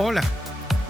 Hola,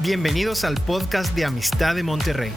bienvenidos al podcast de Amistad de Monterrey.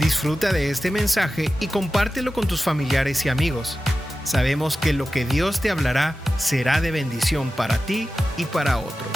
Disfruta de este mensaje y compártelo con tus familiares y amigos. Sabemos que lo que Dios te hablará será de bendición para ti y para otros.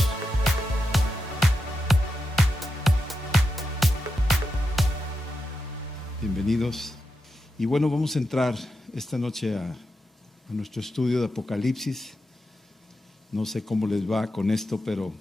Bienvenidos. Y bueno, vamos a entrar esta noche a, a nuestro estudio de Apocalipsis. No sé cómo les va con esto, pero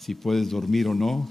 si puedes dormir o no.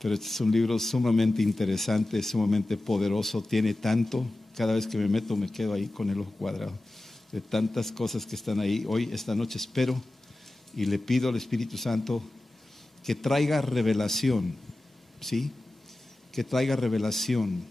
Pero este es un libro sumamente interesante, sumamente poderoso, tiene tanto. Cada vez que me meto me quedo ahí con el ojo cuadrado de tantas cosas que están ahí. Hoy, esta noche espero y le pido al Espíritu Santo que traiga revelación, ¿sí? Que traiga revelación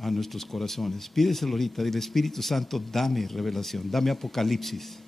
a nuestros corazones. Pídeselo ahorita, dile Espíritu Santo, dame revelación, dame apocalipsis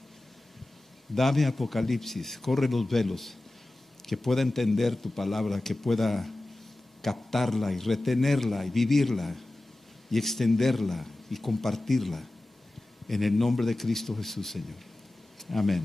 Dame Apocalipsis, corre los velos, que pueda entender tu palabra, que pueda captarla y retenerla y vivirla y extenderla y compartirla en el nombre de Cristo Jesús, Señor. Amén.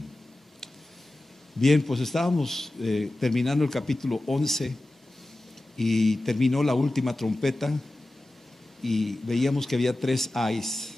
Bien, pues estábamos eh, terminando el capítulo 11 y terminó la última trompeta y veíamos que había tres ayes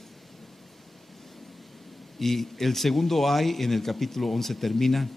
y el segundo ay en el capítulo 11 termina.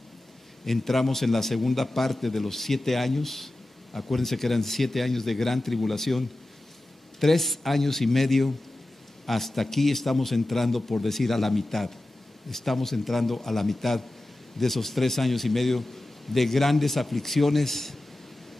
Entramos en la segunda parte de los siete años. Acuérdense que eran siete años de gran tribulación. Tres años y medio. Hasta aquí estamos entrando, por decir, a la mitad. Estamos entrando a la mitad de esos tres años y medio de grandes aflicciones,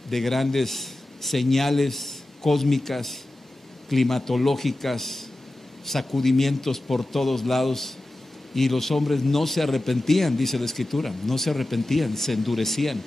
de grandes señales cósmicas, climatológicas, sacudimientos por todos lados y los hombres no se arrepentían, dice la escritura, no se arrepentían, se endurecían.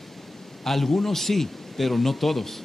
Algunos sí, pero no todos.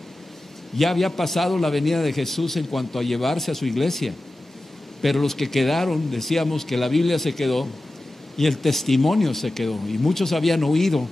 Ya había pasado la venida de Jesús en cuanto a llevarse a su iglesia, pero los que quedaron, decíamos que la Biblia se quedó y el testimonio se quedó, y muchos habían oído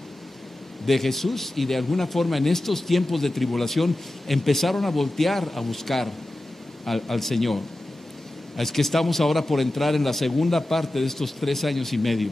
de Jesús y de alguna forma en estos tiempos de tribulación empezaron a voltear a buscar al, al Señor. Es que estamos ahora por entrar en la segunda parte de estos tres años y medio,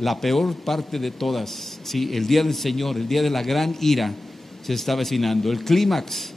la peor parte de todas, ¿sí? el día del Señor, el día de la gran ira se está avecinando, el clímax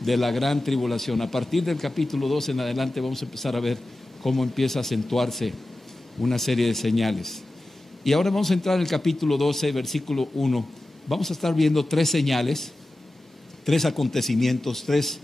de la gran tribulación. A partir del capítulo 2 en adelante vamos a empezar a ver cómo empieza a acentuarse una serie de señales. Y ahora vamos a entrar en el capítulo 12, versículo 1. Vamos a estar viendo tres señales, tres acontecimientos, tres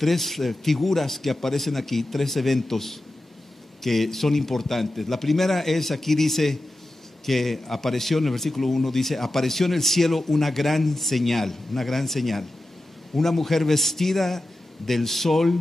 tres eh, figuras que aparecen aquí, tres eventos que son importantes. La primera es, aquí dice que apareció en el versículo 1, dice, apareció en el cielo una gran señal, una gran señal. Una mujer vestida del sol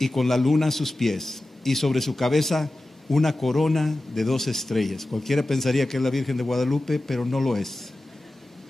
y con la luna a sus pies, y sobre su cabeza una corona de dos estrellas. Cualquiera pensaría que es la Virgen de Guadalupe, pero no lo es.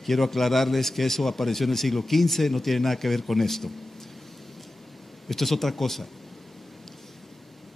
Quiero aclararles que eso apareció en el siglo XV, no tiene nada que ver con esto. Esto es otra cosa.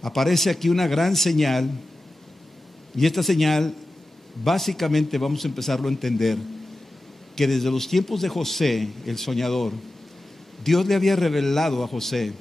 Aparece aquí una gran señal y esta señal básicamente vamos a empezarlo a entender que desde los tiempos de José, el soñador, Dios le había revelado a José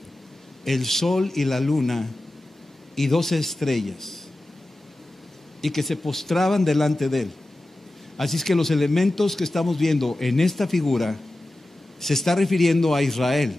el sol y la luna y doce estrellas y que se postraban delante de él. Así es que los elementos que estamos viendo en esta figura se está refiriendo a Israel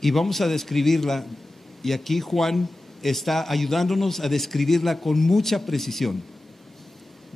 y vamos a describirla. Y aquí Juan está ayudándonos a describirla con mucha precisión.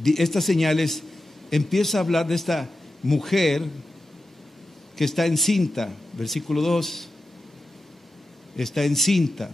Estas señales empieza a hablar de esta mujer que está encinta, versículo 2, está encinta.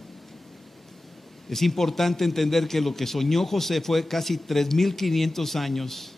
Es importante entender que lo que soñó José fue casi 3.500 años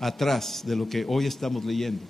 atrás de lo que hoy estamos leyendo.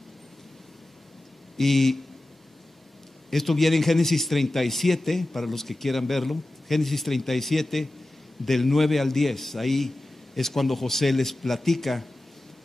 Y esto viene en Génesis 37, para los que quieran verlo. Génesis 37, del 9 al 10. Ahí es cuando José les platica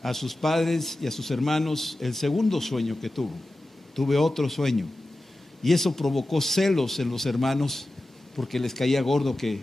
a sus padres y a sus hermanos el segundo sueño que tuvo. Tuve otro sueño. Y eso provocó celos en los hermanos porque les caía gordo que,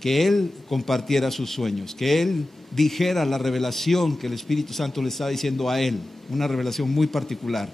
que él compartiera sus sueños, que él dijera la revelación que el Espíritu Santo le estaba diciendo a él, una revelación muy particular.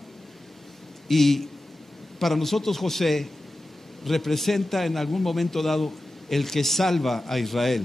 Y para nosotros José representa en algún momento dado el que salva a Israel,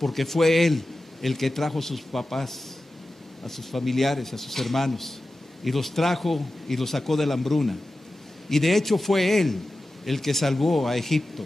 porque fue él el que trajo sus papás a sus familiares, a sus hermanos, y los trajo y los sacó de la hambruna. Y de hecho fue Él el que salvó a Egipto,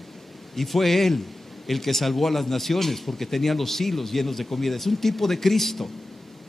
y fue Él el que salvó a las naciones, porque tenía los hilos llenos de comida. Es un tipo de Cristo,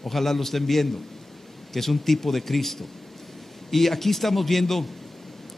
ojalá lo estén viendo, que es un tipo de Cristo. Y aquí estamos viendo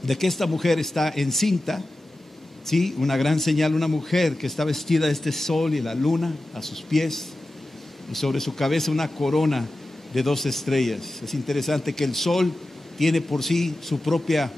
de que esta mujer está encinta, ¿sí? Una gran señal, una mujer que está vestida de este sol y la luna a sus pies y sobre su cabeza una corona de dos estrellas. Es interesante que el sol tiene por sí su propia,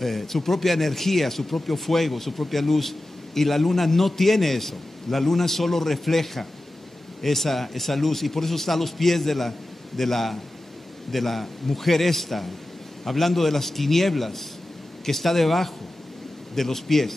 eh, su propia energía, su propio fuego, su propia luz y la luna no tiene eso. La luna solo refleja esa, esa luz y por eso está a los pies de la, de la, de la mujer esta, hablando de las tinieblas que está debajo de los pies.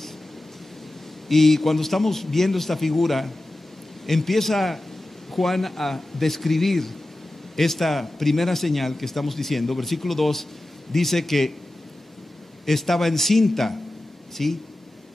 Y cuando estamos viendo esta figura, empieza Juan a describir esta primera señal que estamos diciendo. Versículo 2 dice que estaba encinta, ¿sí?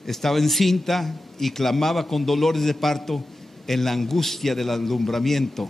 Estaba encinta y clamaba con dolores de parto en la angustia del alumbramiento.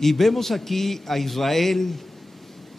Y vemos aquí a Israel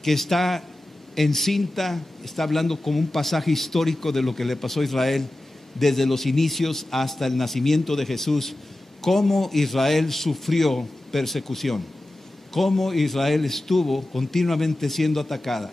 que está encinta, está hablando como un pasaje histórico de lo que le pasó a Israel desde los inicios hasta el nacimiento de Jesús cómo Israel sufrió persecución, cómo Israel estuvo continuamente siendo atacada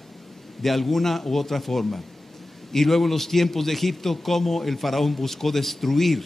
de alguna u otra forma. Y luego en los tiempos de Egipto, cómo el faraón buscó destruir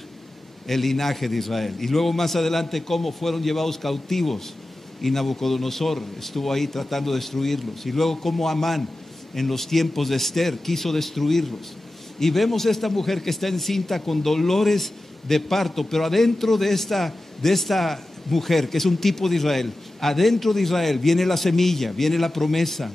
el linaje de Israel. Y luego más adelante, cómo fueron llevados cautivos y Nabucodonosor estuvo ahí tratando de destruirlos. Y luego cómo Amán en los tiempos de Esther quiso destruirlos. Y vemos esta mujer que está encinta con dolores de parto, pero adentro de esta, de esta mujer, que es un tipo de Israel, adentro de Israel viene la semilla, viene la promesa,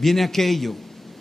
viene aquello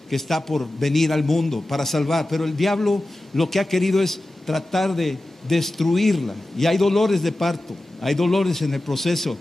que está por venir al mundo para salvar, pero el diablo lo que ha querido es tratar de destruirla. Y hay dolores de parto, hay dolores en el proceso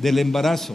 del embarazo.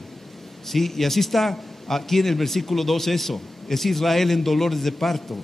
¿sí? Y así está aquí en el versículo 2 eso, es Israel en dolores de parto.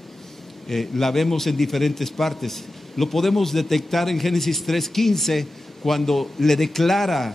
Eh, la vemos en diferentes partes. Lo podemos detectar en Génesis 3:15 cuando le declara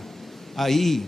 ahí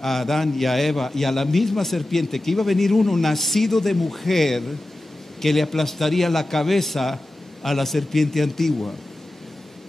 a Adán y a Eva y a la misma serpiente que iba a venir uno nacido de mujer que le aplastaría la cabeza a la serpiente antigua.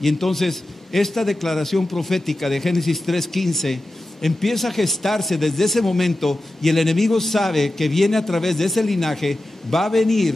Y entonces esta declaración profética de Génesis 3:15 empieza a gestarse desde ese momento y el enemigo sabe que viene a través de ese linaje, va a venir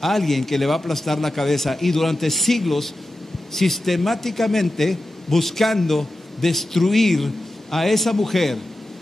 alguien que le va a aplastar la cabeza y durante siglos sistemáticamente buscando destruir a esa mujer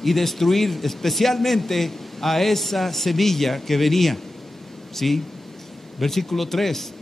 y destruir especialmente a esa semilla que venía. ¿Sí? Versículo 3.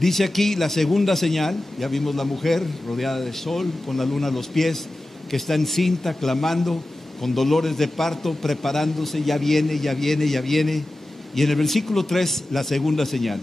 Dice aquí la segunda señal, ya vimos la mujer rodeada de sol, con la luna a los pies, que está encinta, clamando, con dolores de parto, preparándose, ya viene, ya viene, ya viene. Y en el versículo 3, la segunda señal.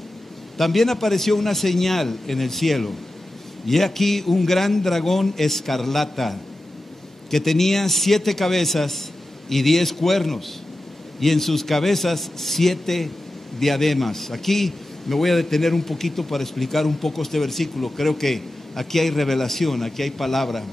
También apareció una señal en el cielo, y aquí un gran dragón escarlata, que tenía siete cabezas y diez cuernos, y en sus cabezas siete diademas. Aquí me voy a detener un poquito para explicar un poco este versículo. Creo que aquí hay revelación, aquí hay palabra.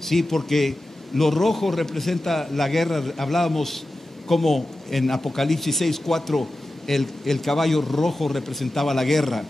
Sí, porque lo rojo representa la guerra. Hablábamos como en Apocalipsis 6, 4 el, caballo rojo representaba la guerra.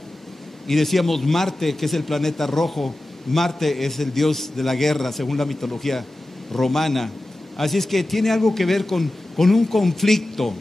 Y decíamos Marte, que es el planeta rojo, Marte es el dios de la guerra, según la mitología romana. Así es que tiene algo que ver con, con un conflicto,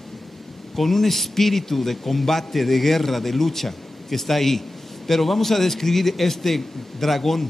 con un espíritu de combate, de guerra, de lucha que está ahí. Pero vamos a describir este dragón,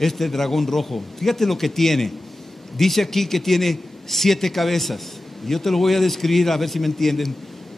este dragón rojo. Fíjate lo que tiene. Dice aquí que tiene siete cabezas. Yo te lo voy a describir a ver si me entienden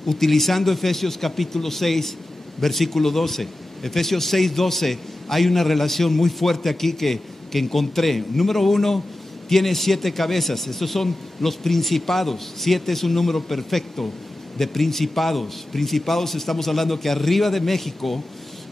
utilizando Efesios capítulo 6, versículo 12. Efesios 6, 12, hay una relación muy fuerte aquí que, que encontré. Número uno, tiene siete cabezas. Estos son los principados. Siete es un número perfecto de principados. Principados, estamos hablando que arriba de México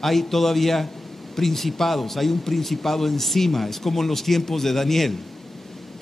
hay todavía principados. Hay un principado encima. Es como en los tiempos de Daniel,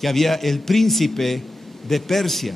que había el príncipe de Persia.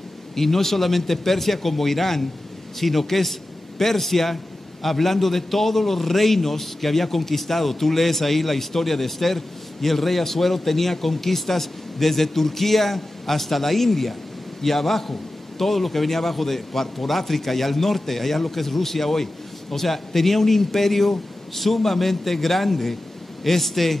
Y no es solamente Persia como Irán, sino que es Persia hablando de todos los reinos que había conquistado. Tú lees ahí la historia de Esther y el rey Azuero tenía conquistas desde Turquía hasta la India. y abajo, todo lo que venía abajo de, por África y al norte, allá lo que es Rusia hoy. O sea, tenía un imperio sumamente grande este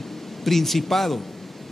principado.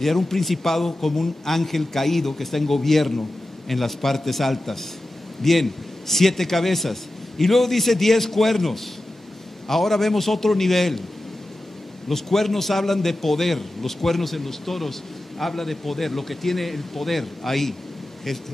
Y era un principado como un ángel caído que está en gobierno en las partes altas. Bien, siete cabezas. Y luego dice diez cuernos. Ahora vemos otro nivel. Los cuernos hablan de poder. Los cuernos en los toros habla de poder, lo que tiene el poder ahí.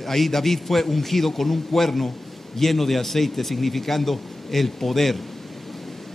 Ahí David fue ungido con un cuerno lleno de aceite, significando el poder.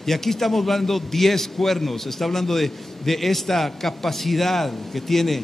Y aquí estamos hablando diez cuernos, está hablando de, esta capacidad que tiene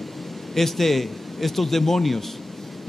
este, estos demonios.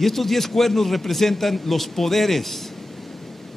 Y estos diez cuernos representan los poderes,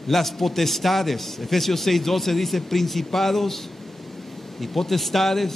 las potestades. Efesios 6, 12 dice principados y potestades,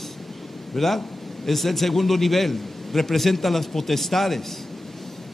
¿verdad? Es el segundo nivel, representa las potestades.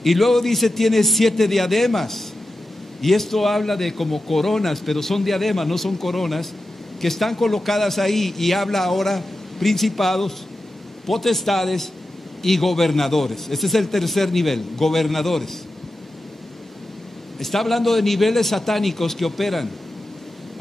Y luego dice, tiene siete diademas. Y esto habla de como coronas, pero son diademas, no son coronas, que están colocadas ahí. Y habla ahora principados, potestades y gobernadores. Este es el tercer nivel, gobernadores. Está hablando de niveles satánicos que operan.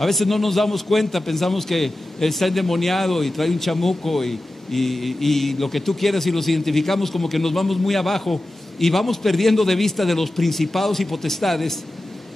A veces no nos damos cuenta, pensamos que está endemoniado y trae un chamuco y, y, lo que tú quieras y los identificamos como que nos vamos muy abajo y vamos perdiendo de vista de los principados y potestades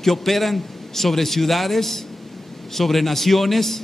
que operan sobre ciudades, sobre naciones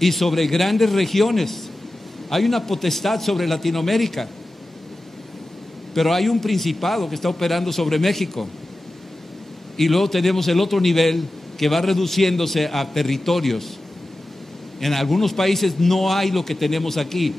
y sobre grandes regiones. Hay una potestad sobre Latinoamérica, pero hay un principado que está operando sobre México. Y luego tenemos el otro nivel que va reduciéndose a territorios. En algunos países no hay lo que tenemos aquí.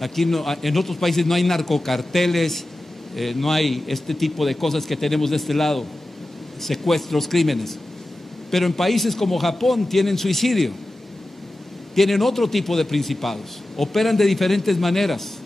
Aquí no, en otros países no hay narcocarteles, eh, no hay este tipo de cosas que tenemos de este lado, secuestros, crímenes. Pero en países como Japón tienen suicidio, tienen otro tipo de principados, operan de diferentes maneras.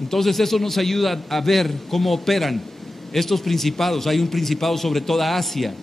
Entonces eso nos ayuda a ver cómo operan estos principados. Hay un principado sobre toda Asia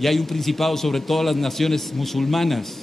y hay un principado sobre todas las naciones musulmanas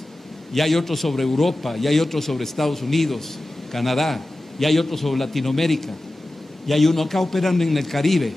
y hay otro sobre Europa y hay otro sobre Estados Unidos, Canadá y hay otro sobre Latinoamérica y hay uno acá operando en el Caribe.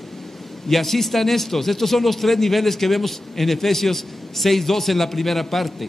Y así están estos. Estos son los tres niveles que vemos en Efesios 6.2 en la primera parte.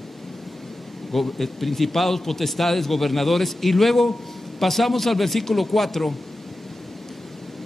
Eh, principados, potestades, gobernadores. Y luego pasamos al versículo 4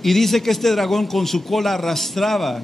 y dice que este dragón con su cola arrastraba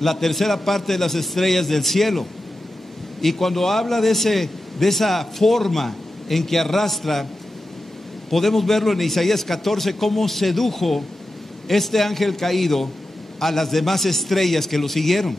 la tercera parte de las estrellas del cielo. Y cuando habla de, ese, de esa forma en que arrastra, podemos verlo en Isaías 14, cómo sedujo este ángel caído a las demás estrellas que lo siguieron.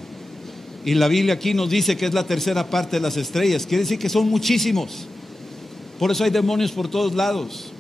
Y la Biblia aquí nos dice que es la tercera parte de las estrellas. Quiere decir que son muchísimos. Por eso hay demonios por todos lados.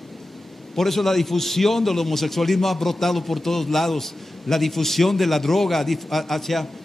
Por eso la difusión del homosexualismo ha brotado por todos lados. La difusión de la droga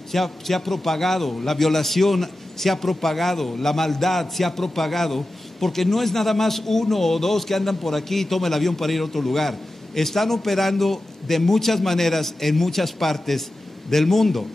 se ha, propagado. La violación se ha propagado. La maldad se ha propagado. Porque no es nada más uno o dos que andan por aquí y toman el avión para ir a otro lugar. Están operando de muchas maneras en muchas partes del mundo.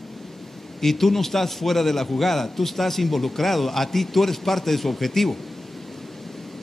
Y tú no estás fuera de la jugada, tú estás involucrado, a ti tú eres parte de su objetivo.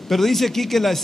Pero dice aquí que la,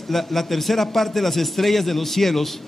tercera parte de las estrellas de los cielos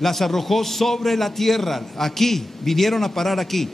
las arrojó sobre la tierra, aquí, vinieron a parar aquí.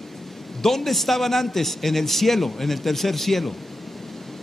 ¿Dónde estaban antes? En el cielo, en el tercer cielo,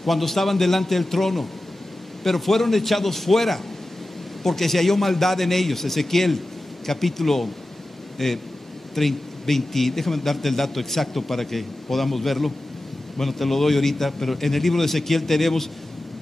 cuando estaban delante del trono. Pero fueron echados fuera, porque se halló maldad en ellos. Ezequiel capítulo 20, eh, déjame darte el dato exacto para que podamos verlo. Bueno, te lo doy ahorita, pero en el libro de Ezequiel tenemos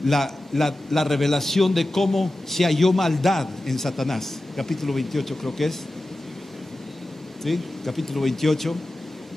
la, revelación de cómo se halló maldad en Satanás. Capítulo 28 creo que es. ¿Sí? Capítulo 28.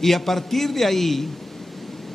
Y a partir de ahí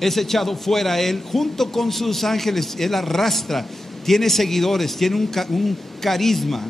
es echado fuera él junto con sus ángeles. Él arrastra, tiene seguidores, tiene un, un carisma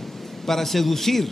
para seducir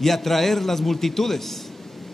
y atraer las multitudes.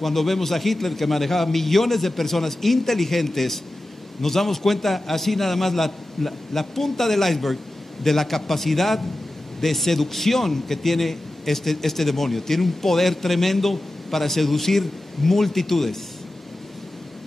Cuando vemos a Hitler que manejaba millones de personas inteligentes nos damos cuenta así nada más la, punta del iceberg de la capacidad de seducción que tiene este, este demonio. Tiene un poder tremendo para seducir multitudes.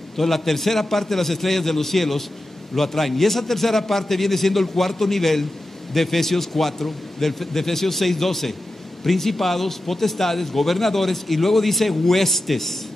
Entonces la tercera parte de las estrellas de los cielos lo atraen. Y esa tercera parte viene siendo el cuarto nivel de Efesios 4, de Efesios 6, 12. Principados, potestades, gobernadores, y luego dice huestes,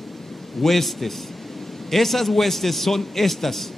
huestes. Esas huestes son estas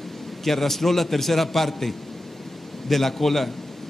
que arrastró la tercera parte de la cola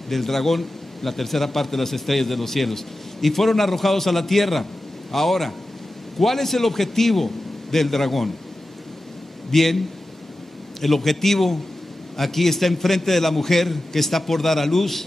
del dragón, la tercera parte de las estrellas de los cielos, y fueron arrojados a la tierra. Ahora, ¿cuál es el objetivo del dragón? Bien, el objetivo aquí está enfrente de la mujer que está por dar a luz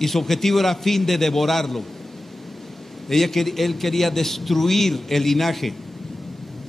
y su objetivo era fin de devorarlo. Ella, él quería destruir el linaje,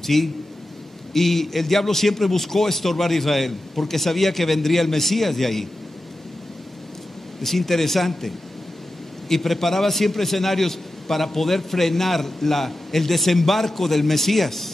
¿sí? Y el diablo siempre buscó estorbar a Israel porque sabía que vendría el Mesías de ahí. Es interesante. Y preparaba siempre escenarios para poder frenar la, el desembarco del Mesías.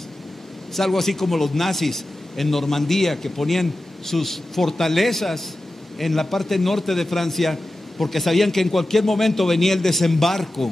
Es algo así como los nazis en Normandía que ponían sus fortalezas en la parte norte de Francia porque sabían que en cualquier momento venía el desembarco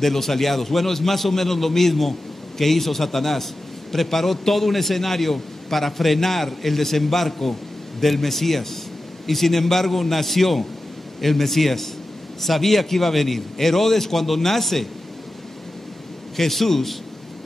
de los aliados. Bueno, es más o menos lo mismo que hizo Satanás. Preparó todo un escenario para frenar el desembarco del Mesías. Y sin embargo nació el Mesías. Sabía que iba a venir. Herodes cuando nace Jesús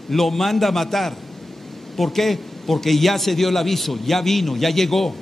lo manda a matar. ¿Por qué? Porque ya se dio el aviso, ya vino, ya llegó.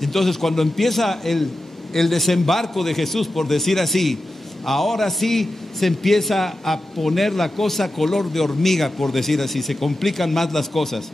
Entonces cuando empieza el, el desembarco de Jesús, por decir así, ahora sí se empieza a poner la cosa color de hormiga, por decir así, se complican más las cosas.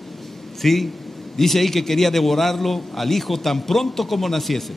¿Sí? Dice ahí que quería devorarlo al hijo tan pronto como naciese.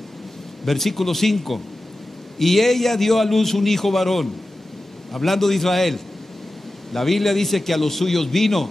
Versículo 5. Y ella dio a luz un hijo varón, hablando de Israel. La Biblia dice que a los suyos vino,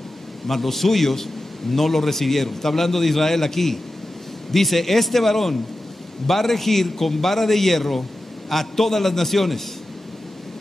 mas los suyos no lo recibieron. Está hablando de Israel aquí. Dice, este varón va a regir con vara de hierro a todas las naciones.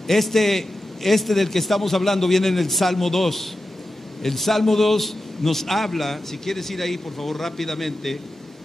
Este, este del que estamos hablando viene en el Salmo 2. El Salmo 2 nos habla, si quieres ir ahí por favor rápidamente,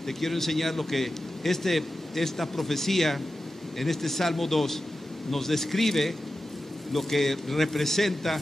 te quiero enseñar lo que este, esta profecía en este Salmo 2 nos describe lo que representa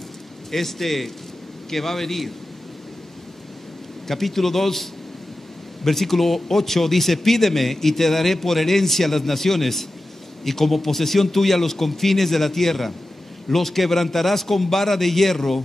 este que va a venir. Capítulo 2, versículo 8 dice, pídeme y te daré por herencia las naciones y como posesión tuya los confines de la tierra. Los quebrantarás con vara de hierro,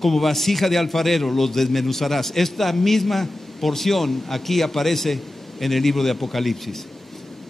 como vasija de alfarero, los desmenuzarás. Esta misma porción aquí aparece en el libro de Apocalipsis.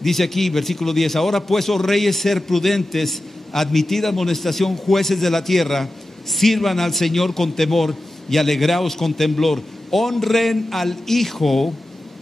Dice aquí, versículo 10, ahora pues, oh reyes, ser prudentes, admitid amonestación jueces de la tierra, sirvan al Señor con temor y alegraos con temblor. Honren al Hijo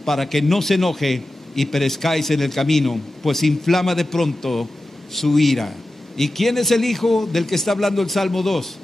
para que no se enoje y perezcáis en el camino, pues inflama de pronto su ira. ¿Y quién es el Hijo del que está hablando el Salmo 2?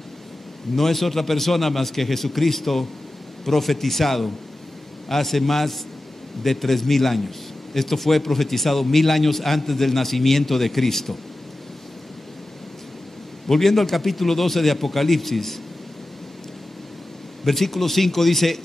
No es otra persona más que Jesucristo profetizado hace más de tres mil años. Esto fue profetizado mil años antes del nacimiento de Cristo. Volviendo al capítulo 12 de Apocalipsis, versículo 5 dice,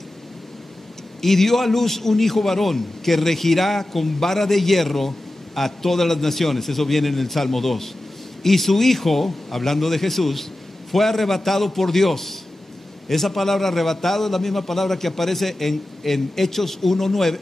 y dio a luz un hijo varón que regirá con vara de hierro a todas las naciones. Eso viene en el Salmo 2. Y su hijo, hablando de Jesús, fue arrebatado por Dios. Esa palabra arrebatado es la misma palabra que aparece en, en Hechos 1.9,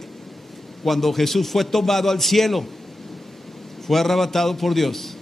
cuando Jesús fue tomado al cielo. Fue arrebatado por Dios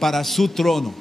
para su trono.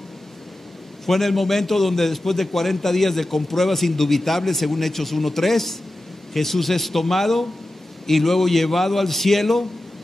Fue en el momento donde después de 40 días de compruebas indubitables, según Hechos 1.3, Jesús es tomado y luego llevado al cielo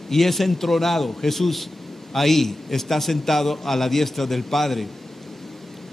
y es entronado. Jesús ahí está sentado a la diestra del Padre.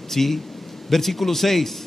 ¿Sí? Versículo 6.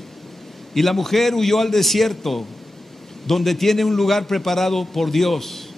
Y la mujer huyó al desierto, donde tiene un lugar preparado por Dios.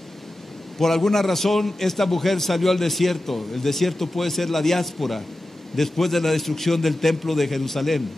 Por alguna razón, esta mujer salió al desierto. El desierto puede ser la diáspora, después de la destrucción del templo de Jerusalén.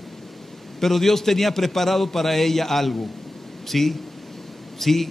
Pero Dios tenía preparado para ella algo. ¿Sí? ¿Sí?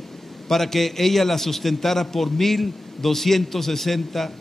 Para que ella la sustentara por 1260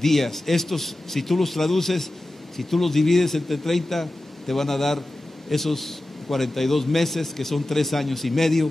días. Estos, si tú los traduces, si tú los divides entre 30, te van a dar esos 42 meses, que son tres años y medio.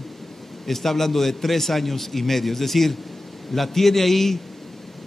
Está hablando de tres años y medio. Es decir, la tiene ahí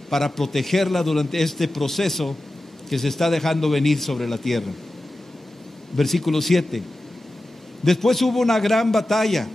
para protegerla durante este proceso que se está dejando venir sobre la tierra. Versículo 7. Después hubo una gran batalla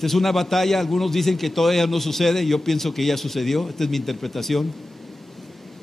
esta es una batalla, algunos dicen que todavía no sucede, yo pienso que ya sucedió, esta es mi interpretación.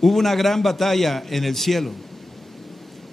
Hubo una gran batalla en el cielo.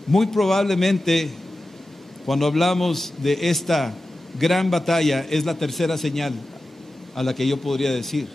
Muy probablemente, cuando hablamos de esta gran batalla es la tercera señal a la que yo podría decir.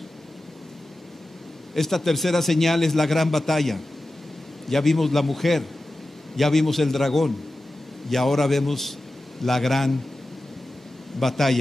Esta tercera señal es la gran batalla. Ya vimos la mujer, ya vimos el dragón y ahora vemos la gran batalla,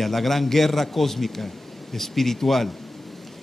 la gran guerra cósmica, espiritual.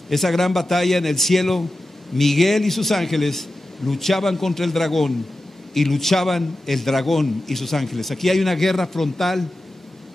Esa gran batalla en el cielo, Miguel y sus ángeles luchaban contra el dragón y luchaban el dragón y sus ángeles. Aquí hay una guerra frontal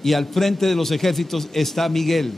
y al frente de los ejércitos está Miguel.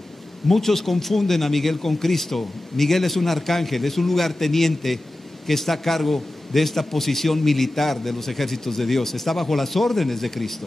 Muchos confunden a Miguel con Cristo. Miguel es un arcángel, es un lugarteniente que está a cargo de esta posición militar de los ejércitos de Dios. Está bajo las órdenes de Cristo.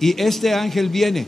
Y este ángel viene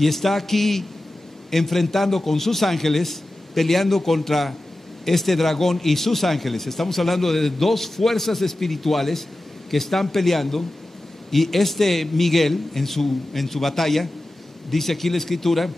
y está aquí enfrentando con sus ángeles, peleando contra este dragón y sus ángeles. Estamos hablando de dos fuerzas espirituales que están peleando y este Miguel en su, en su batalla, dice aquí la escritura,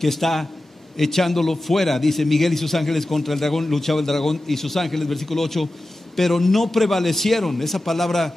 que está echándolo fuera. Dice Miguel y sus ángeles contra el dragón, luchaba el dragón y sus ángeles, versículo 8, pero no prevalecieron. Esa palabra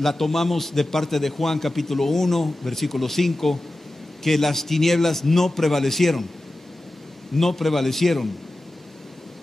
la tomamos de parte de Juan capítulo 1, versículo 5, que las tinieblas no prevalecieron. No prevalecieron.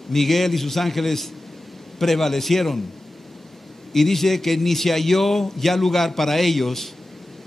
Miguel y sus ángeles prevalecieron. Y dice que ni se halló ya lugar para ellos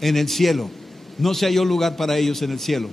en el cielo. No se halló lugar para ellos en el cielo.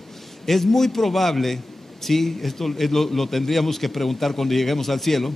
Es muy probable, sí, esto lo, lo tendríamos que preguntar cuando lleguemos al cielo,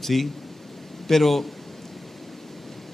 sí, pero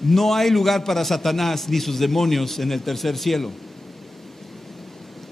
no hay lugar para Satanás ni sus demonios en el tercer cielo.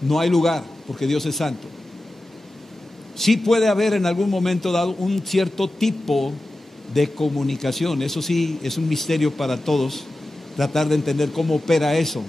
No hay lugar, porque Dios es santo. Sí puede haber en algún momento dado un cierto tipo de comunicación. Eso sí, es un misterio para todos tratar de entender cómo opera eso.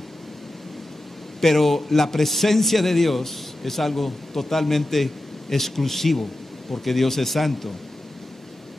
Pero la presencia de Dios es algo totalmente exclusivo, porque Dios es santo.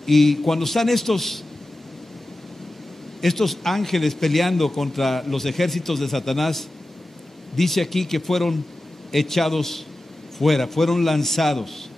Y cuando están estos, estos ángeles peleando contra los ejércitos de Satanás, dice aquí que fueron echados fuera, fueron lanzados,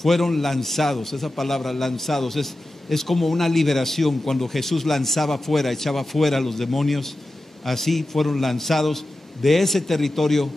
fueron lanzados, esa palabra lanzados es, es como una liberación, cuando Jesús lanzaba fuera, echaba fuera a los demonios, así fueron lanzados de ese territorio,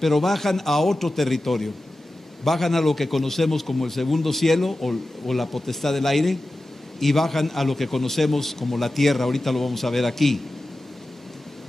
pero bajan a otro territorio, bajan a lo que conocemos como el segundo cielo o, o la potestad del aire y bajan a lo que conocemos como la tierra, ahorita lo vamos a ver aquí.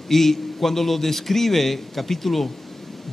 Y cuando lo describe capítulo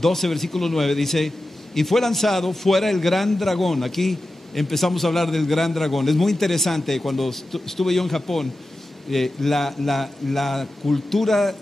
12, versículo 9, dice, y fue lanzado fuera el gran dragón. Aquí empezamos a hablar del gran dragón. Es muy interesante, cuando estuve yo en Japón, eh, la, la, cultura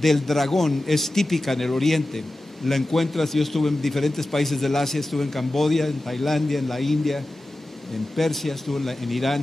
del dragón es típica en el oriente. La encuentras, yo estuve en diferentes países del Asia, estuve en Camboya, en Tailandia, en la India, en Persia, estuve en Irán,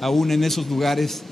aún en esos lugares,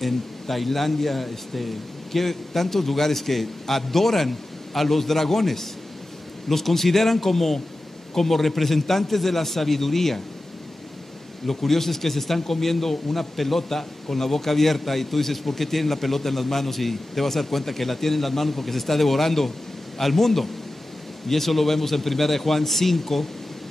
en Tailandia, este, que, tantos lugares que adoran a los dragones, los consideran como, como representantes de la sabiduría. Lo curioso es que se están comiendo una pelota con la boca abierta y tú dices, ¿por qué tienen la pelota en las manos? Y te vas a dar cuenta que la tienen en las manos porque se está devorando al mundo. Y eso lo vemos en 1 de Juan 5,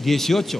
18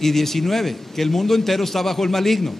y 19, que el mundo entero está bajo el maligno.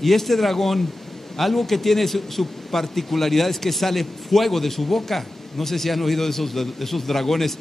Y este dragón, algo que tiene su, su particularidad es que sale fuego de su boca. No sé si han oído de esos, de esos dragones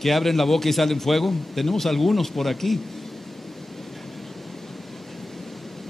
que abren la boca y salen fuego. Tenemos algunos por aquí.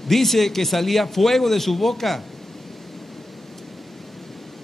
Dice que salía fuego de su boca.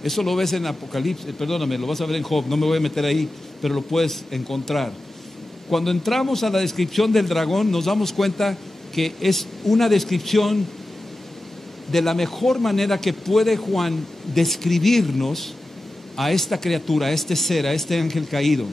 Eso lo ves en Apocalipsis, perdóname, lo vas a ver en Job, no me voy a meter ahí, pero lo puedes encontrar. Cuando entramos a la descripción del dragón, nos damos cuenta que es una descripción de la mejor manera que puede Juan describirnos a esta criatura, a este ser, a este ángel caído.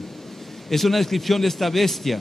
Es una descripción de esta bestia.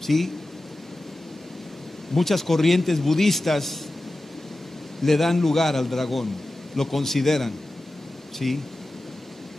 ¿Sí? Muchas corrientes budistas le dan lugar al dragón, lo consideran. ¿Sí?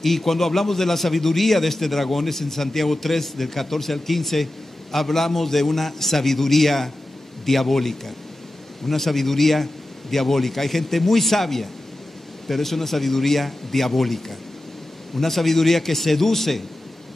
Y cuando hablamos de la sabiduría de este dragón, es en Santiago 3, del 14 al 15, hablamos de una sabiduría diabólica. Una sabiduría diabólica. Hay gente muy sabia, pero es una sabiduría diabólica. Una sabiduría que seduce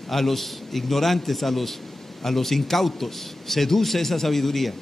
a los ignorantes, a los, a los incautos. Seduce esa sabiduría,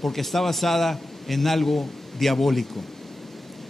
porque está basada en algo diabólico.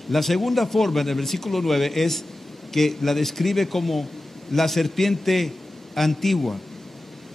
La segunda forma en el versículo 9 es que la describe como la serpiente antigua.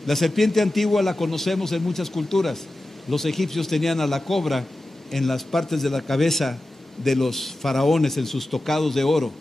La serpiente antigua la conocemos en muchas culturas. Los egipcios tenían a la cobra en las partes de la cabeza de los faraones, en sus tocados de oro.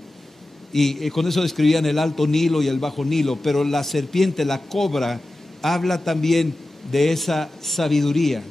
Y con eso describían el alto Nilo y el bajo Nilo. Pero la serpiente, la cobra, habla también de esa sabiduría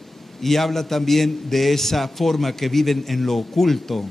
y habla también de esa forma que viven en lo oculto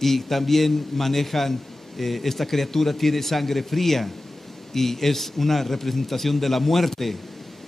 y también manejan, eh, esta criatura tiene sangre fría y es una representación de la muerte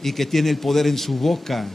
y que tiene el poder en su boca,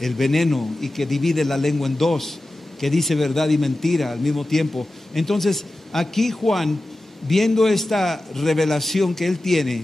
el veneno y que divide la lengua en dos, que dice verdad y mentira al mismo tiempo. Entonces, aquí Juan, viendo esta revelación que él tiene,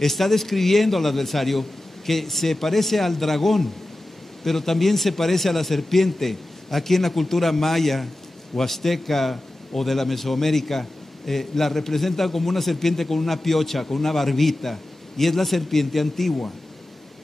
está describiendo al adversario que se parece al dragón, pero también se parece a la serpiente. Aquí en la cultura maya o azteca o de la Mesoamérica, eh, la representan como una serpiente con una piocha, con una barbita, y es la serpiente antigua.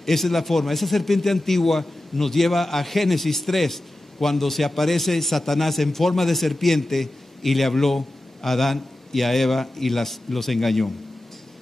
Esa es la forma. Esa serpiente antigua nos lleva a Génesis 3, cuando se aparece Satanás en forma de serpiente y le habló a Adán y a Eva y las, los engañó.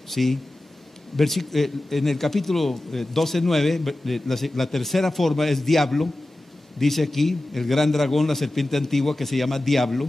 ¿Sí? Eh, en el capítulo 12, eh, 9, la tercera forma es diablo. Dice aquí, el gran dragón, la serpiente antigua que se llama diablo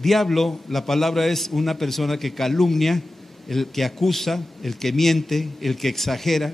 Diablo, la palabra es una persona que calumnia, el que acusa, el que miente, el que exagera,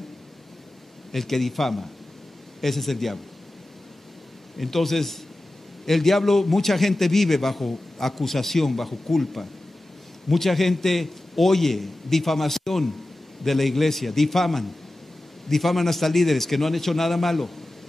el que difama. Ese es el diablo. Entonces, el diablo, mucha gente vive bajo acusación, bajo culpa. Mucha gente oye difamación de la iglesia, difaman, difaman hasta líderes que no han hecho nada malo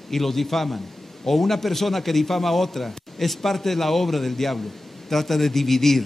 y los difaman. O una persona que difama a otra, es parte de la obra del diablo trata de dividir,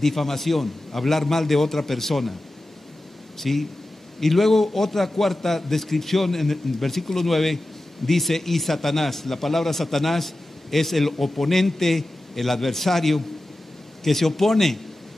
difamación, hablar mal de otra persona. ¿Sí? Y luego otra cuarta descripción en el versículo 9 dice, y Satanás, la palabra Satanás es el oponente, el adversario, que se opone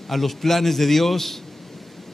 a los planes de Dios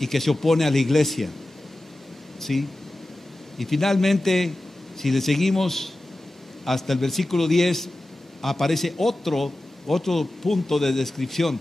y que se opone a la iglesia. ¿Sí? Y finalmente, si le seguimos hasta el versículo 10, aparece otro otro punto de descripción.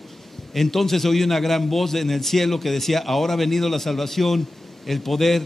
Entonces oí una gran voz en el cielo que decía, ahora ha venido la salvación, el poder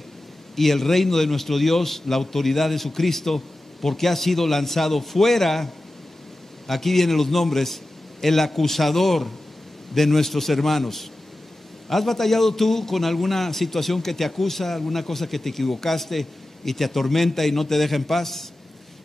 y el reino de nuestro Dios, la autoridad de su Cristo, porque ha sido lanzado fuera, aquí vienen los nombres, el acusador de nuestros hermanos. ¿Has batallado tú con alguna situación que te acusa, alguna cosa que te equivocaste y te atormenta y no te deja en paz?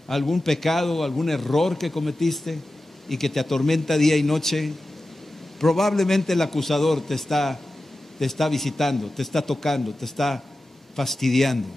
¿Algún pecado, algún error que cometiste? y que te atormenta día y noche, probablemente el acusador te está, te está visitando, te está tocando, te está fastidiando.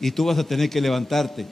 Y tú vas a tener que levantarte,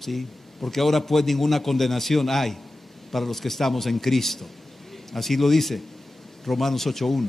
¿sí? Porque ahora pues ninguna condenación hay para los que estamos en Cristo. Así lo dice Romanos 8.1.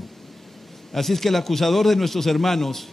Así es que el acusador de nuestros hermanos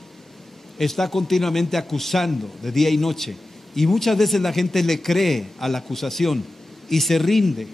está continuamente acusando de día y noche. Y muchas veces la gente le cree a la acusación y se rinde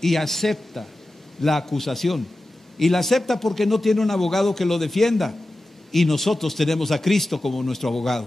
y acepta la acusación. Y la acepta porque no tiene un abogado que lo defienda. Y nosotros tenemos a Cristo como nuestro abogado.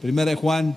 Primera de Juan,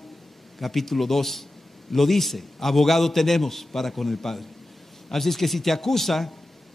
capítulo 2, lo dice. Abogado tenemos para con el Padre. Así es que si te acusa,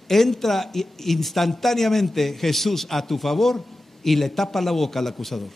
entra instantáneamente Jesús a tu favor y le tapa la boca al acusador.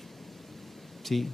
¿Sí?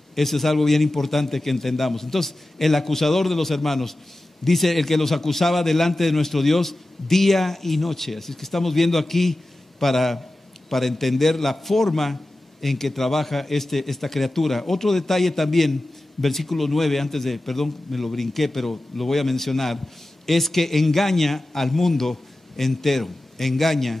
Eso es algo bien importante que entendamos. Entonces, el acusador de los hermanos Dice el que los acusaba delante de nuestro Dios día y noche. Así es que estamos viendo aquí para, para entender la forma en que trabaja este, esta criatura. Otro detalle también, versículo 9, antes de, perdón, me lo brinqué, pero lo voy a mencionar, es que engaña al mundo entero, engaña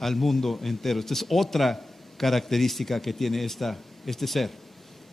al mundo entero. Esta es otra característica que tiene esta, este ser.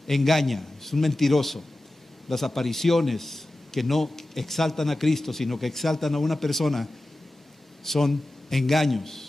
Engaña, es un mentiroso. Las apariciones, que no exaltan a Cristo, sino que exaltan a una persona, son engaños.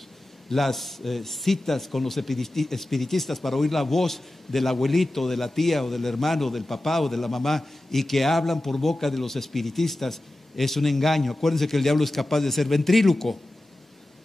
Las eh, citas con los espiritistas para oír la voz del abuelito, de la tía o del hermano, del papá o de la mamá, y que hablan por boca de los espiritistas, es un engaño. Acuérdense que el diablo es capaz de ser ventríluco,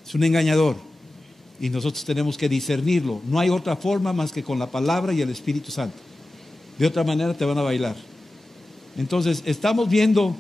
es un engañador. Y nosotros tenemos que discernirlo. No hay otra forma más que con la palabra y el Espíritu Santo. De otra manera te van a bailar. Entonces, estamos viendo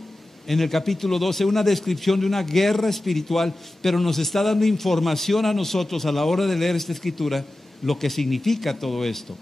en el capítulo 12 una descripción de una guerra espiritual, pero nos está dando información a nosotros a la hora de leer esta escritura lo que significa todo esto.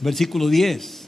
Versículo 10.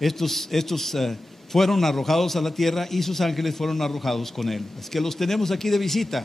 Estos, estos eh, fueron arrojados a la tierra y sus ángeles fueron arrojados con él. Es que los tenemos aquí de visita.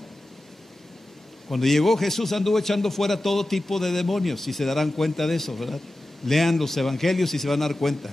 Cuando llegó Jesús anduvo echando fuera todo tipo de demonios, y se darán cuenta de eso, ¿verdad? Lean los evangelios y se van a dar cuenta.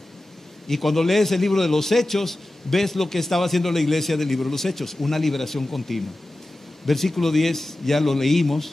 Y cuando lees el libro de los Hechos, ves lo que estaba haciendo la iglesia del libro de los Hechos, una liberación continua. Versículo 10, ya lo leímos,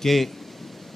que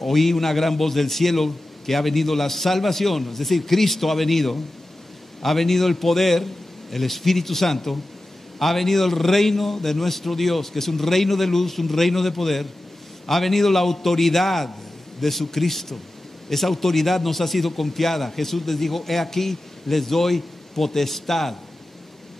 oí una gran voz del cielo que ha venido la salvación, es decir, Cristo ha venido, ha venido el poder, el Espíritu Santo, ha venido el reino de nuestro Dios, que es un reino de luz, un reino de poder, ha venido la autoridad de su Cristo. Esa autoridad nos ha sido confiada. Jesús les dijo, he aquí, les doy potestad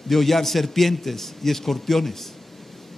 de hollar serpientes y escorpiones.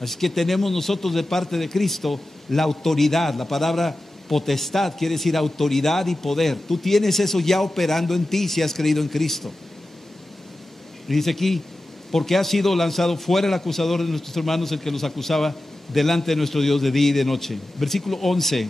Así que tenemos nosotros de parte de Cristo la autoridad. La palabra potestad quiere decir autoridad y poder. Tú tienes eso ya operando en ti si has creído en Cristo. dice aquí, porque ha sido lanzado fuera el acusador de nuestros hermanos, el que los acusaba delante de nuestro Dios de día y de noche. Versículo 11.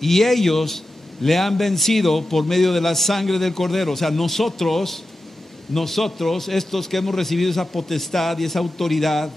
Y ellos le han vencido por medio de la sangre del cordero. O sea, nosotros, nosotros, estos que hemos recibido esa potestad y esa autoridad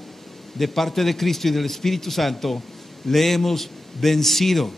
de parte de Cristo y del Espíritu Santo, le hemos vencido.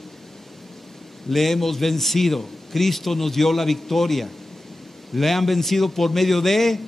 Le hemos vencido. Cristo nos dio la victoria. Le han vencido por medio de,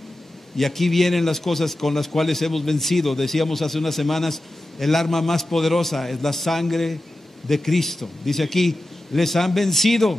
y aquí vienen las cosas con las cuales hemos vencido. Decíamos hace unas semanas, el arma más poderosa es la sangre de Cristo. Dice aquí, les han vencido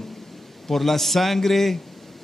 por la sangre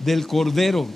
del cordero.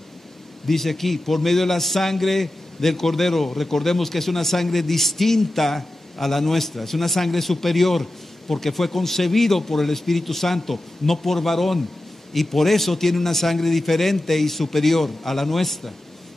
Dice aquí, por medio de la sangre del cordero. Recordemos que es una sangre distinta a la nuestra, es una sangre superior, porque fue concebido por el Espíritu Santo, no por varón, y por eso tiene una sangre diferente y superior a la nuestra.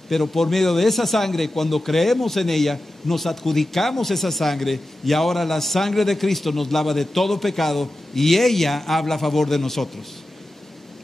Pero por medio de esa sangre, cuando creemos en ella, nos adjudicamos esa sangre y ahora la sangre de Cristo nos lava de todo pecado y ella habla a favor de nosotros.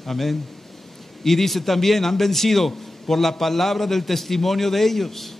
Amén. Y dice también, han vencido por la palabra del testimonio de ellos.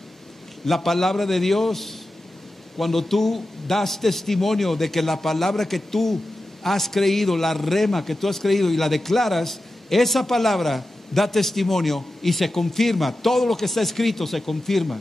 La palabra de Dios, cuando tú das testimonio de que la palabra que tú has creído, la rema que tú has creído y la declaras, esa palabra da testimonio y se confirma. Todo lo que está escrito se confirma.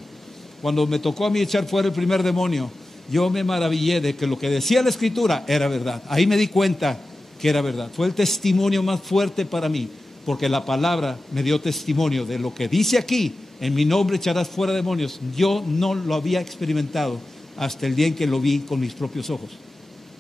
Cuando me tocó a mí echar fuera el primer demonio, yo me maravillé de que lo que decía la escritura era verdad. Ahí me di cuenta que era verdad. Fue el testimonio más fuerte para mí, porque la palabra me dio testimonio de lo que dice aquí, en mi nombre echarás fuera demonios. Yo no lo había experimentado hasta el día en que lo vi con mis propios ojos.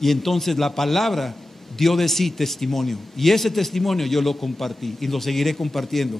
Y entonces la palabra dio de sí testimonio. Y ese testimonio yo lo compartí y lo seguiré compartiendo,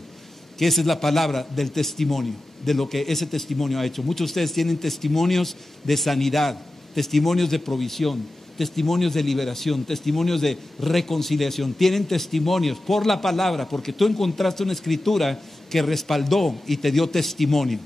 que esa es la palabra del testimonio, de lo que ese testimonio ha hecho. Muchos de ustedes tienen testimonios de sanidad, testimonios de provisión, testimonios de liberación, testimonios de reconciliación. Tienen testimonios por la palabra, porque tú encontraste una escritura que respaldó y te dio testimonio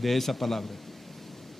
de esa palabra.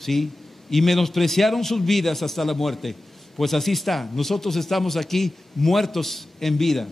¿Sí? Y menospreciaron sus vidas hasta la muerte pues así está, nosotros estamos aquí muertos en vida.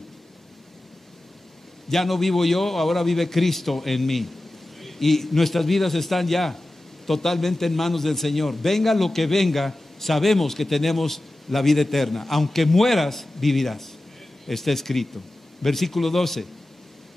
Ya no vivo yo, ahora vive Cristo en mí. Y nuestras vidas están ya totalmente en manos del Señor. Venga lo que venga, sabemos que tenemos la vida eterna. Aunque mueras, vivirás. Está escrito. Versículo 12.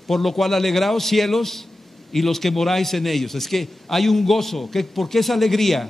Por lo cual alegraos cielos y los que moráis en ellos. Es que hay un gozo. ¿Por qué esa alegría?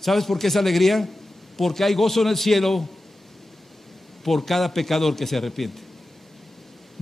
¿Sabes por qué esa alegría? Porque hay gozo en el cielo por cada pecador que se arrepiente.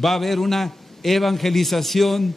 Va a haber una evangelización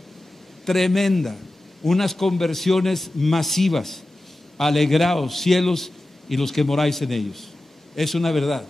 tremenda, unas conversiones masivas. Alegraos, cielos y los que moráis en ellos. Es una verdad.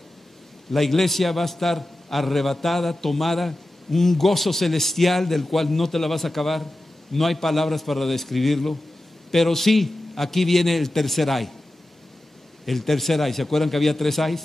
La iglesia va a estar arrebatada, tomada, un gozo celestial del cual no te la vas a acabar. No hay palabras para describirlo. Pero sí, aquí viene el tercer ay el tercer ay. ¿Se acuerdan que había tres ayes?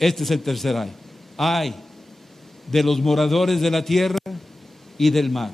Este es el tercer ay. Ay de los moradores de la tierra y del mar.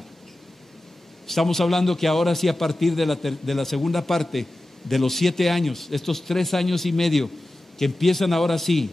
Estamos hablando que ahora sí, a partir de la, de la segunda parte de los siete años, estos tres años y medio, que empiezan ahora sí,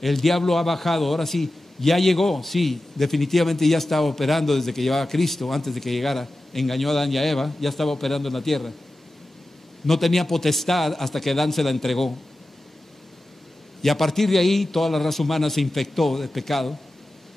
el diablo ha bajado, ahora sí, ya llegó, sí, definitivamente ya estaba operando desde que llevaba a Cristo, antes de que llegara, engañó a Adán y a Eva, ya estaba operando en la tierra. no tenía potestad hasta que Adán se la entregó. Y a partir de ahí toda la raza humana se infectó de pecado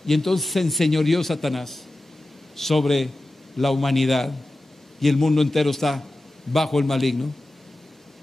y entonces se enseñoreó Satanás sobre la humanidad y el mundo entero está bajo el maligno.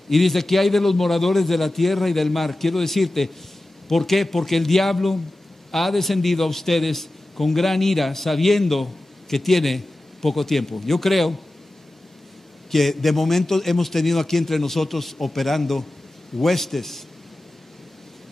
Y dice, ¿qué hay de los moradores de la tierra y del mar? Quiero decirte, ¿por qué? Porque el diablo ha descendido a ustedes con gran ira, sabiendo que tiene poco tiempo. Yo creo que de momento hemos tenido aquí entre nosotros operando huestes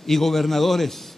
y gobernadores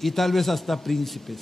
y tal vez hasta príncipes,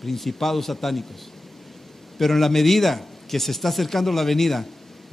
principados satánicos. Pero en la medida que se está acercando la venida,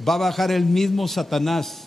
va a bajar el mismo Satanás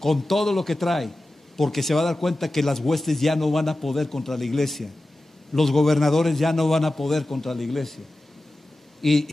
con todo lo que trae, porque se va a dar cuenta que las huestes ya no van a poder contra la iglesia, los gobernadores ya no van a poder contra la iglesia. Y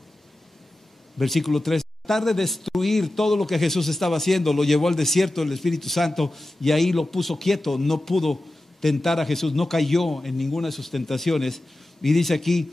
Versículo 3. Tratar de destruir todo lo que Jesús estaba haciendo, lo llevó al desierto del Espíritu Santo y ahí lo puso quieto, no pudo tentar a Jesús, no cayó en ninguna de sus tentaciones. Y dice aquí,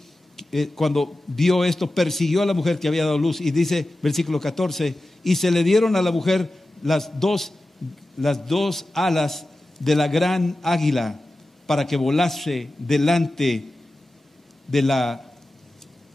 eh, cuando vio esto, persiguió a la mujer que había dado luz. Y dice, versículo 14, y se le dieron a la mujer las dos, las dos alas de la gran águila para que volase delante de la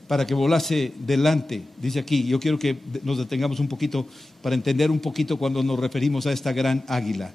para que volase delante. Dice aquí, yo quiero que nos detengamos un poquito para entender un poquito cuando nos referimos a esta gran águila.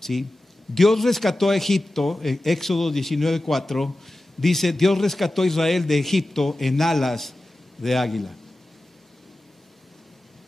¿Sí? Dios rescató a Egipto, en Éxodo 19:4, dice, Dios rescató a Israel de Egipto en alas de águila.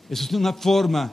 Eso es una forma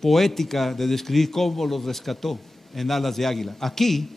poética de describir cómo los rescató en alas de águila. Aquí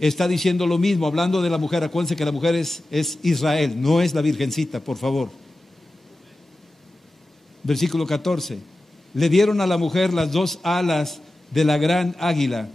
está diciendo lo mismo, hablando de la mujer. Acuérdense que la mujer es, Israel, no es la virgencita, por favor. Versículo 14. Le dieron a la mujer las dos alas de la gran águila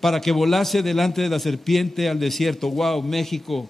para que volase delante de la serpiente al desierto. Wow, México,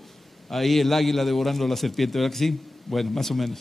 ahí el águila devorando a la serpiente, ¿verdad que sí? Bueno, más o menos.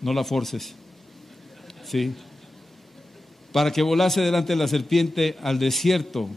No la forces. Sí. Para que volase delante de la serpiente al desierto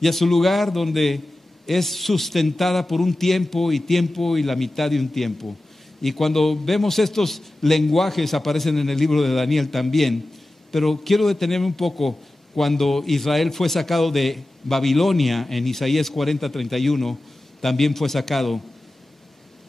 y a su lugar donde es sustentada por un tiempo y tiempo y la mitad de un tiempo. Y cuando vemos estos lenguajes aparecen en el libro de Daniel también, pero quiero detenerme un poco cuando Israel fue sacado de Babilonia en Isaías 40, 31, también fue sacado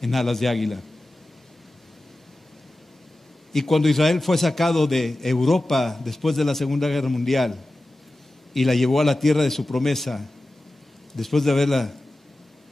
en alas de águila. Y cuando Israel fue sacado de Europa después de la Segunda Guerra Mundial y la llevó a la tierra de su promesa, después de haberla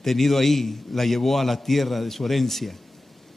tenido ahí, la llevó a la tierra de su herencia.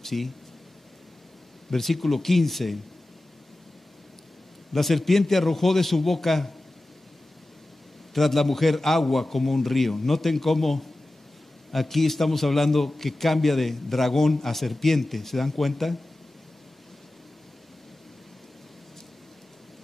¿sí? Versículo 15. La serpiente arrojó de su boca tras la mujer agua como un río. Noten cómo aquí estamos hablando que cambia de dragón a serpiente. ¿Se dan cuenta?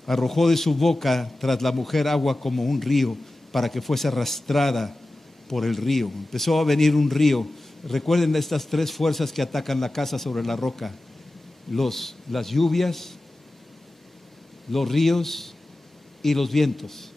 Arrojó de su boca tras la mujer agua como un río para que fuese arrastrada por el río. Empezó a venir un río. Recuerden estas tres fuerzas que atacan la casa sobre la roca. Los, las lluvias, los ríos y los vientos.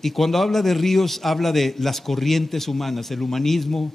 Y cuando habla de ríos, habla de las corrientes humanas, el humanismo,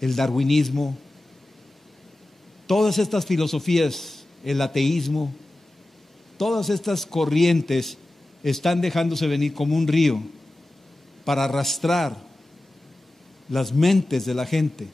el darwinismo, todas estas filosofías, el ateísmo, todas estas corrientes están dejándose venir como un río para arrastrar las mentes de la gente.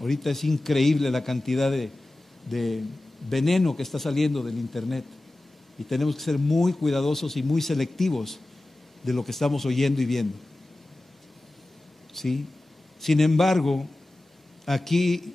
Ahorita es increíble la cantidad de, veneno que está saliendo del Internet y tenemos que ser muy cuidadosos y muy selectivos de lo que estamos oyendo y viendo. ¿Sí? Sin embargo, aquí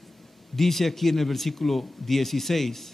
dice aquí en el versículo 16,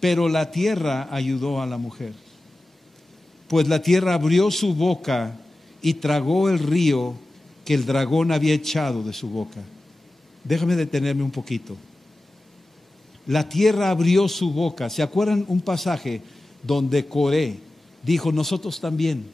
pero la tierra ayudó a la mujer, pues la tierra abrió su boca y tragó el río que el dragón había echado de su boca. Déjame detenerme un poquito. La tierra abrió su boca. ¿Se acuerdan un pasaje donde Coré dijo, nosotros también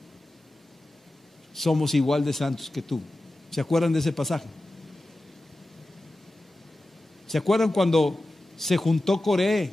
somos igual de santos que tú? ¿Se acuerdan de ese pasaje? ¿Se acuerdan cuando se juntó Coré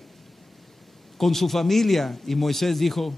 con su familia y Moisés dijo,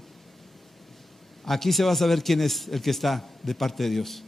Aquí se va a saber quién es el que está de parte de Dios.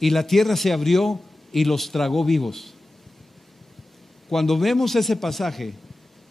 Y la tierra se abrió y los tragó vivos. Cuando vemos ese pasaje,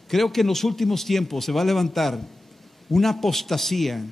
creo que en los últimos tiempos se va a levantar una apostasía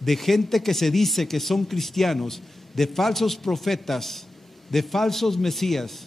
de gente que se dice que son cristianos, de falsos profetas, de falsos mesías,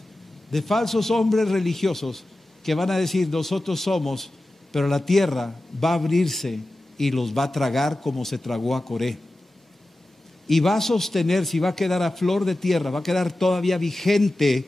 de falsos hombres religiosos que van a decir nosotros somos, pero la tierra va a abrirse y los va a tragar como se tragó a Coré. Y va a sostenerse y va a quedar a flor de tierra, va a quedar todavía vigente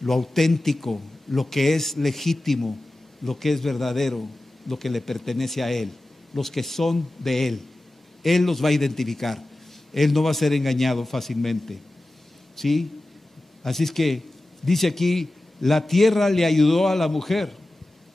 lo auténtico, lo que es legítimo, lo que es verdadero, lo que le pertenece a Él, los que son de Él. Él los va a identificar. Él no va a ser engañado fácilmente. ¿Sí? Así es que dice aquí, la tierra le ayudó a la mujer.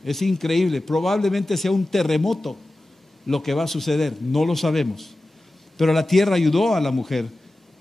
Es increíble. Probablemente sea un terremoto lo que va a suceder. No lo sabemos. Pero la tierra ayudó a la mujer,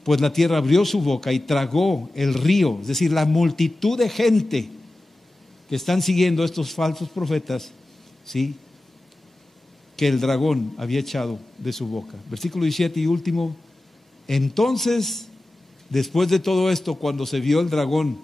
pues la tierra abrió su boca y tragó el río, es decir, la multitud de gente que están siguiendo estos falsos profetas, ¿sí? que el dragón había echado de su boca. Versículo 17 y último. Entonces, después de todo esto, cuando se vio el dragón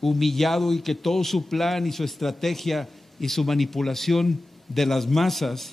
humillado y que todo su plan y su estrategia y su manipulación de las masas,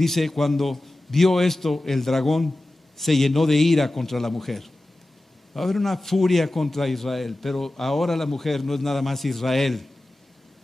dice, cuando vio esto, el dragón se llenó de ira contra la mujer. Va a haber una furia contra Israel, pero ahora la mujer no es nada más Israel,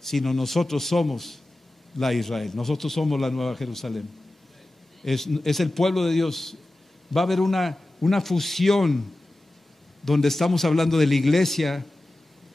sino nosotros somos la Israel, nosotros somos la Nueva Jerusalén. Es, el pueblo de Dios. Va a haber una, una fusión donde estamos hablando de la iglesia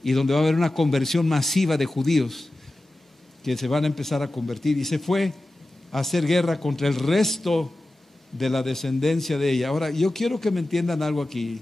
y donde va a haber una conversión masiva de judíos que se van a empezar a convertir. Y se fue hacer guerra contra el resto de la descendencia de ella. Ahora, yo quiero que me entiendan algo aquí.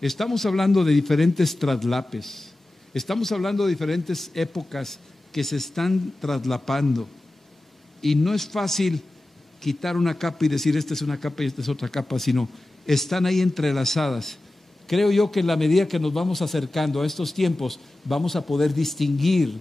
Estamos hablando de diferentes traslapes. Estamos hablando de diferentes épocas que se están traslapando. Y no es fácil quitar una capa y decir esta es una capa y esta es otra capa, sino están ahí entrelazadas. Creo yo que en la medida que nos vamos acercando a estos tiempos, vamos a poder distinguir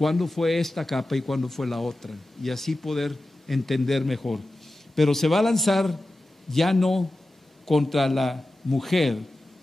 cuándo fue esta capa y cuándo fue la otra, y así poder entender mejor. Pero se va a lanzar ya no contra la mujer,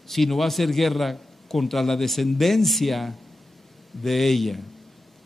sino va a hacer guerra contra la descendencia de ella.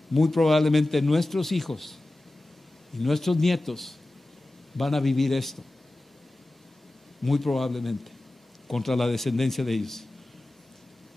Muy probablemente nuestros hijos y nuestros nietos van a vivir esto. Muy probablemente. Contra la descendencia de ellos.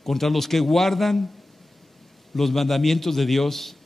Contra los que guardan los mandamientos de Dios.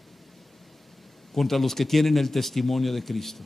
Contra los que tienen el testimonio de Cristo.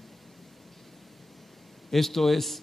Esto es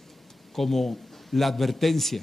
como la advertencia.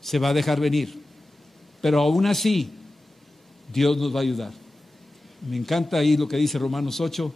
Se va a dejar venir. Pero aún así, Dios nos va a ayudar. Me encanta ahí lo que dice Romanos 8,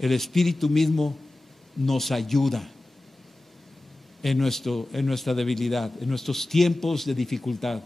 el Espíritu mismo nos ayuda en, nuestro, en nuestra debilidad, en nuestros tiempos de dificultad,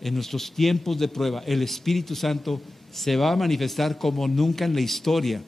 en nuestros tiempos de prueba. El Espíritu Santo se va a manifestar como nunca en la historia.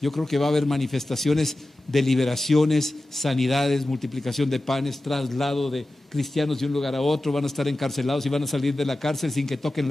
Yo creo que va a haber manifestaciones de liberaciones, sanidades, multiplicación de panes, traslado de cristianos de un lugar a otro, van a estar encarcelados y van a salir de la cárcel sin que toquen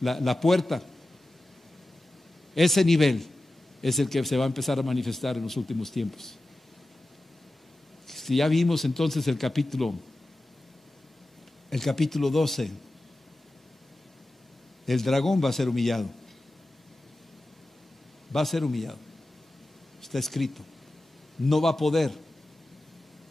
la, puerta. Ese nivel es el que se va a empezar a manifestar en los últimos tiempos. Si ya vimos entonces el capítulo, el capítulo 12, el dragón va a ser humillado. Va a ser humillado. Está escrito no va a poder.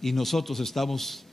Y nosotros estamos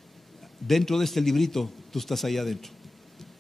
dentro de este librito, tú estás ahí adentro.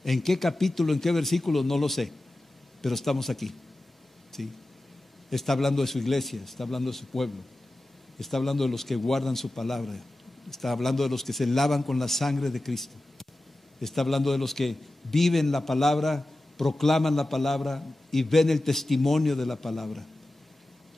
¿En qué capítulo, en qué versículo? No lo sé, pero estamos aquí. ¿sí? Está hablando de su iglesia, está hablando de su pueblo, está hablando de los que guardan su palabra, está hablando de los que se lavan con la sangre de Cristo, está hablando de los que viven la palabra, proclaman la palabra y ven el testimonio de la palabra.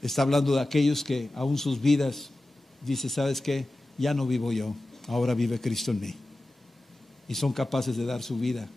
Está hablando de aquellos que aún sus vidas, dice, ¿sabes qué? Ya no vivo yo, ahora vive Cristo en mí. Y son capaces de dar su vida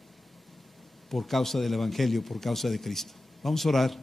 por causa del Evangelio, por causa de Cristo. Vamos a orar.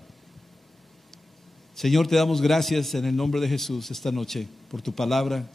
Señor, te damos gracias en el nombre de Jesús esta noche por tu palabra,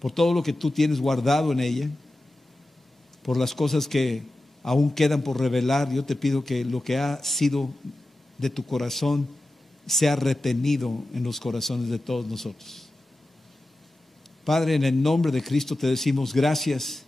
por todo lo que tú tienes guardado en ella, por las cosas que aún quedan por revelar. Yo te pido que lo que ha sido de tu corazón, sea retenido en los corazones de todos nosotros. Padre, en el nombre de Cristo te decimos gracias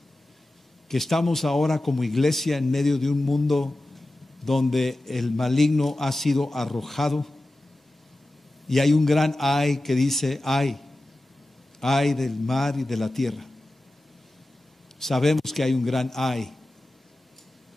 que estamos ahora como iglesia en medio de un mundo donde el maligno ha sido arrojado y hay un gran ay que dice ay, ay del mar y de la tierra. Sabemos que hay un gran ay.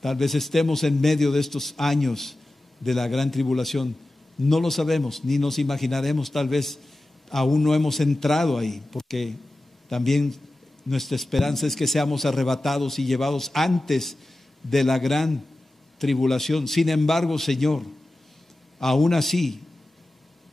Tal vez estemos en medio de estos años de la gran tribulación. No lo sabemos, ni nos imaginaremos, tal vez aún no hemos entrado ahí, porque también nuestra esperanza es que seamos arrebatados y llevados antes de la gran tribulación. Sin embargo, Señor, aún así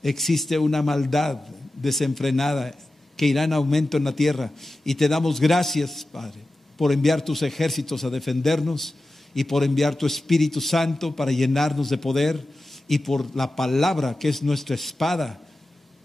existe una maldad desenfrenada que irá en aumento en la tierra. Y te damos gracias, Padre, por enviar tus ejércitos a defendernos y por enviar tu Espíritu Santo para llenarnos de poder y por la palabra que es nuestra espada,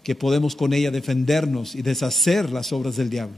que podemos con ella defendernos y deshacer las obras del diablo.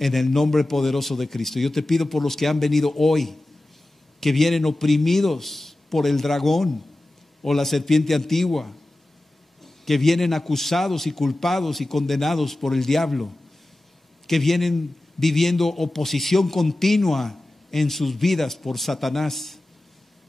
En el nombre poderoso de Cristo. Yo te pido por los que han venido hoy, que vienen oprimidos por el dragón o la serpiente antigua, que vienen acusados y culpados y condenados por el diablo, que vienen viviendo oposición continua en sus vidas por Satanás,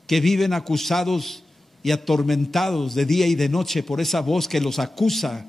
que viven acusados y atormentados de día y de noche por esa voz que los acusa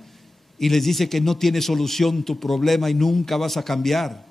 y les dice que no tiene solución tu problema y nunca vas a cambiar.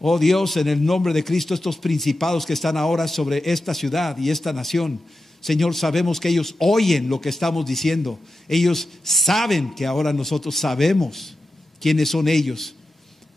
Oh Dios, en el nombre de Cristo, estos principados que están ahora sobre esta ciudad y esta nación, Señor, sabemos que ellos oyen lo que estamos diciendo. Ellos saben que ahora nosotros sabemos quiénes son ellos,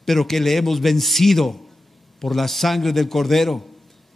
pero que le hemos vencido por la sangre del Cordero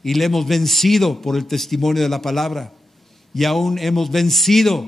y le hemos vencido por el testimonio de la palabra y aún hemos vencido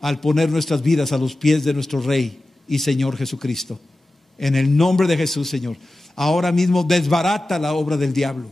al poner nuestras vidas a los pies de nuestro Rey y Señor Jesucristo. En el nombre de Jesús, Señor. Ahora mismo desbarata la obra del diablo.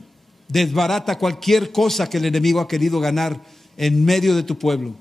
Desbarata cualquier cosa que el enemigo ha querido ganar en medio de tu pueblo.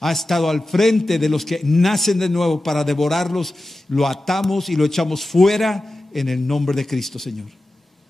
Ha estado al frente de los que nacen de nuevo para devorarlos. Lo atamos y lo echamos fuera en el nombre de Cristo, Señor.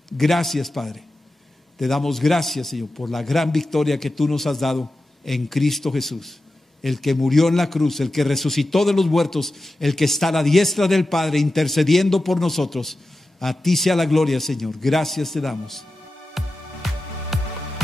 Gracias, Padre. Te damos gracias, Señor, por la gran victoria que tú nos has dado en Cristo Jesús. El que murió en la cruz, el que resucitó de los muertos, el que está a la diestra del Padre intercediendo por nosotros. A ti sea la gloria, Señor. Gracias te damos.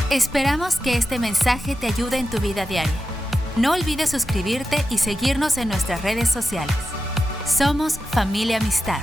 Esperamos que este mensaje te ayude en tu vida diaria. No olvides suscribirte y seguirnos en nuestras redes sociales. Somos familia amistad.